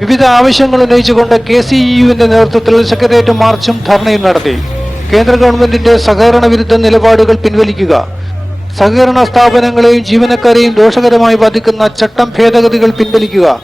വിവിധ ആവശ്യങ്ങൾ ഉന്നയിച്ചുകൊണ്ട് കെ സി യുവിന്റെ നേതൃത്വത്തിൽ സെക്രട്ടേറിയറ്റ് മാർച്ചും ധർണയും നടത്തി. കേന്ദ്ര ഗവൺമെന്റിന്റെ സഹകരണ വിരുദ്ധ നിലപാടുകൾ പിൻവലിക്കുക. സഹകരണ സ്ഥാപനങ്ങളെയും ജീവനക്കാരെയും ദോഷകരമായി ബാധിക്കുന്ന ചട്ടം ഭേദഗതികൾ പിൻവലിക്കുക.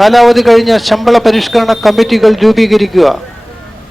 കാലാവധി കഴിഞ്ഞ ശമ്പള പരിഷ്കരണ കമ്മിറ്റികൾ രൂപീകരിക്കുക.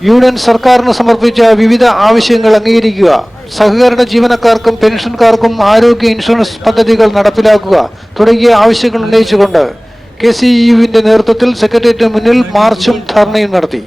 യൂണിയൻ സർക്കാരിന് സമർപ്പിച്ച വിവിധ ആവശ്യങ്ങൾ അംഗീകരിക്കുക. സഹകരണ ജീവനക്കാർക്കും പെൻഷൻകാർക്കും ആരോഗ്യ ഇൻഷുറൻസ് പദ്ധതികൾ നടപ്പിലാക്കുക തുടങ്ങിയ ആവശ്യങ്ങൾ ഉന്നയിച്ചുകൊണ്ട് കെ സി യുവിന്റെ നേതൃത്വത്തിൽ സെക്രട്ടേറിയറ്റിന് മുന്നിൽ മാർച്ചും ധർണയും നടത്തി.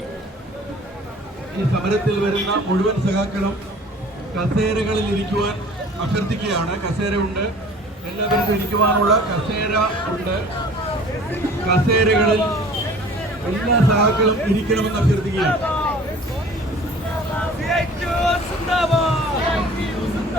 ഈ സമരത്തിൽ വരുന്ന മുഴുവൻ സഖാക്കളും കസേരകളിൽ ഇരിക്കുവാൻ അഭ്യർത്ഥിക്കുകയാണ്. കസേര ഉണ്ട്. എല്ലാവർക്കും ഇരിക്കുവാനുള്ള കസേര ഉണ്ട്. കസേരകളിൽ എല്ലാ സഹാക്കളും ഇരിക്കണമെന്ന് അഭ്യർത്ഥിക്കുകയാണ്.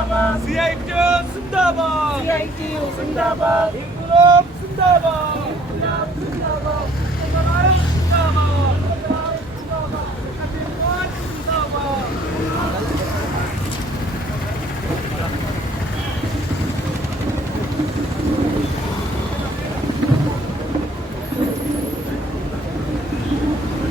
സിന്ദാബാദ്. സിന്ദാബാദ്. ഇൻക്ലാബ് സിന്ദാബാദ് സിന്ദാബാദ് സിന്ദാബാദ്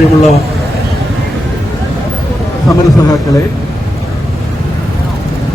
പ്രിയമുള്ള സമര സഖാക്കളെ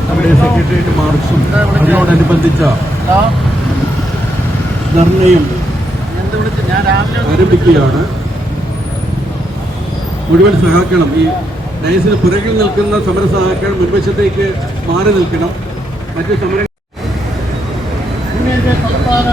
നമ്മുടെ സെക്രട്ടേറിയറ്റ് മാർച്ചും അതിനോടനുബന്ധിച്ച ധർണയും ആരംഭിക്കുകയാണ്. മുഴുവൻ സഹാക്കണം ഈ ഡയസിന് പുറകിൽ നിൽക്കുന്ന സമര സഹാക്കൾ മുൻവശത്തേക്ക് മാറി നിൽക്കണം. മറ്റ് സമര സംസ്ഥാന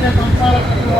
ಸೈನ್ಯ ಸಂಸಾರ ಕಟ್ಟುವ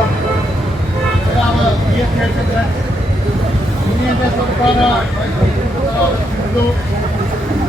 ನಮ್ಮ ಪಿ ಎಫ್ ಹೇಳ್ತಿದ್ರೆ ಹಿಂದಿನ ಸರ್ಕಾರ ಇದು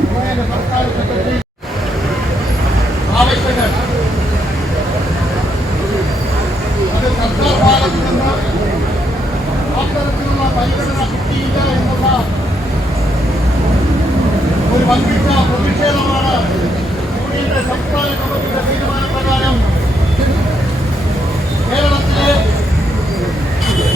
ಹಿಂದಿನ ಸರ್ಕಾರದ ಜೊತೆ ಆವಶ್ಯಕ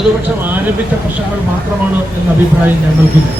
ഇടതുപക്ഷം ആരംഭിച്ച പ്രശ്നങ്ങൾ മാത്രമാണ് എന്ന അഭിപ്രായം ഞങ്ങൾക്കില്ല.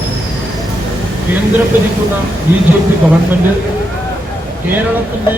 കേന്ദ്രം ഭരിക്കുന്ന ബി ജെ പി ഗവൺമെന്റ് കേരളത്തിന്റെ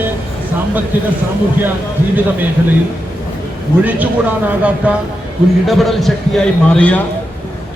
സാമ്പത്തിക സാമൂഹ്യ ജീവിത മേഖലയിൽ ഒഴിച്ചുകൂടാനാകാത്ത ഒരു ഇടപെടൽ ശക്തിയായി മാറിയ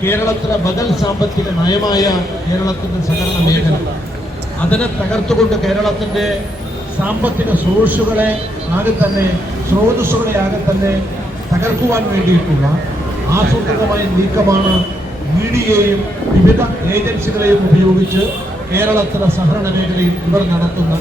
കേരളത്തിലെ ബദൽ സാമ്പത്തിക നയമായ കേരളത്തിന്റെ സഹകരണ മേഖല. അതിനെ തകർത്തുകൊണ്ട് കേരളത്തിന്റെ സാമ്പത്തിക സോഴ്സുകളെ ആകെ തന്നെ സ്രോതസ്സുകളെ ആകെ തന്നെ തകർക്കുവാൻ വേണ്ടിയിട്ടുള്ള ആസൂത്രിതമായ നീക്കമാണ് മീഡിയയെയും വിവിധ ഏജൻസികളെയും ഉപയോഗിച്ച് കേരളത്തിലെ സഹകരണ മേഖലയിൽ ഇവർ നടത്തുന്ന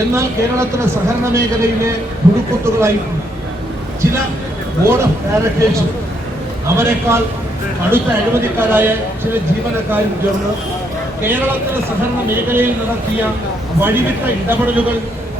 എന്നാൽ കേരളത്തിലെ സഹകരണ മേഖലയിലെ കുടുക്കുത്തുകളായി ചില ബോർഡ് ഓഫ് ഡയറക്ടേഴ്സും അവരെക്കാൾ കടുത്ത അഴിമതിക്കാരായ ചില ജീവനക്കാരും ചേർന്ന് കേരളത്തിലെ സഹകരണ മേഖലയിൽ നടത്തിയ വഴിവിട്ട ഇടപെടലുകൾ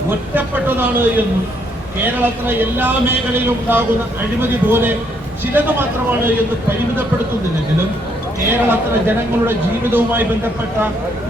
ഒറ്റപ്പെട്ടതാണ് എന്നും കേരളത്തിലെ എല്ലാ മേഖലയിലും ഉണ്ടാകുന്ന അഴിമതി പോലെ ചിലത് മാത്രമാണ് എന്ന് പരിമിതപ്പെടുത്തുന്നില്ലെങ്കിലും കേരളത്തിലെ ജനങ്ങളുടെ ജീവിതവുമായി ബന്ധപ്പെട്ട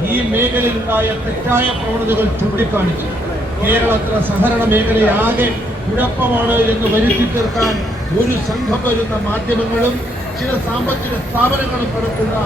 ഈ മേഖലയിലുണ്ടായ തെറ്റായ പ്രവണതകൾ ചൂണ്ടിക്കാണിച്ചു കേരളത്തിലെ സഹകരണ മേഖലയാകെ കുഴപ്പമാണ് എന്ന് വരുത്തി തീർക്കാൻ ഒരു സംഘം വരുന്ന മാധ്യമങ്ങളും ചില സാമ്പത്തിക സ്ഥാപനങ്ങളും നടക്കുന്ന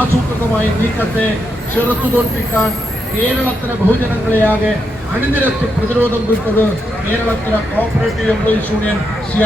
ആസൂത്രിതമായ നീക്കത്തെ ചെറുത്തു തോൽപ്പിക്കാൻ കേരളത്തിലെ ബഹുജനങ്ങളെയാകെ അണിനിരത്തി പ്രതിരോധം വിട്ടത് കേരളത്തിലെ കോപ്പറേറ്റീവ് എംപ്ലോയീസ് യൂണിയൻ സി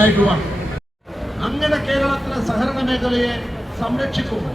സഹകരണ മേഖലയെ സംരക്ഷിക്കുമ്പോൾ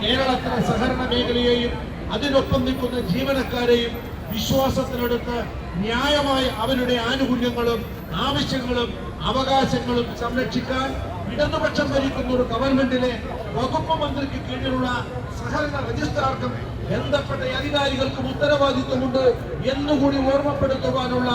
കേരളത്തിലെ സഹകരണ മേഖലയെയും അതിനൊപ്പം നിൽക്കുന്ന ജീവനക്കാരെയും വിശ്വാസത്തിലെടുത്ത് ന്യായമായ അവരുടെ ആനുകൂല്യങ്ങളും ആവശ്യങ്ങളും അവകാശങ്ങളും സംരക്ഷിക്കാൻ ഇടതുപക്ഷം ഭരിക്കുന്ന ഒരു ഗവൺമെന്റിലെ വകുപ്പ് മന്ത്രിക്ക് കീഴിലുള്ള സഹകരണ രജിസ്ട്രാർക്കും ബന്ധപ്പെട്ട അധികാരികൾക്കും ഉത്തരവാദിത്വമുണ്ട് എന്നുകൂടി ഓർമ്മപ്പെടുത്തുവാനുള്ള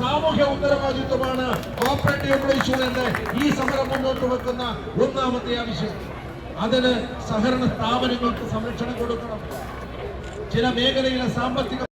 സാമൂഹ്യ ഉത്തരവാദിത്വമാണ് കോപ്പറേറ്റീവ് എംപ്ലോയീസ് എന്ന് ഈ സമരം മുന്നോട്ട് വെക്കുന്ന ഒന്നാമത്തെ ആവശ്യം. അതിന് സഹകരണ സ്ഥാപനങ്ങൾക്ക് സംരക്ഷണം കൊടുക്കണം. ചില മേഖലയിലെ സാമ്പത്തിക